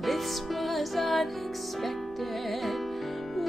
This was unexpected.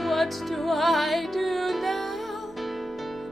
What do I do now?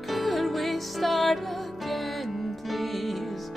Could we start again, please?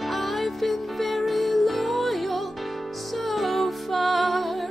I've been very loyal so far,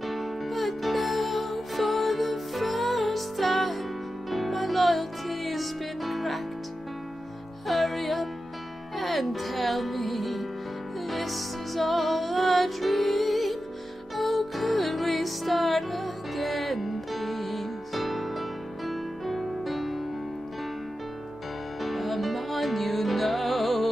but now for the first time, my loyalty's been cracked. Hurry up and tell me.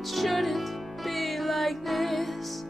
It shouldn't be like this.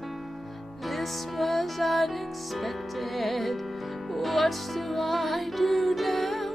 This was unexpected. What do I do now?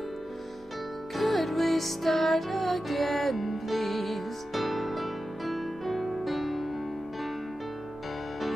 Could we start again, please?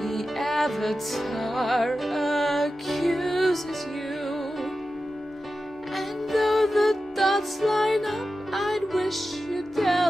The avatar accuses you, and though the dots line up, I'd wish you'd tell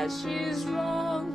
that she's wrong.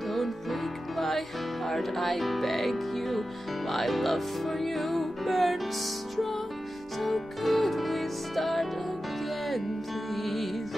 Don't break my heart, I beg you. My love for you burns strong. So could we start again, please?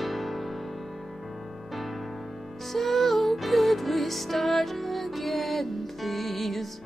So could we start again, please?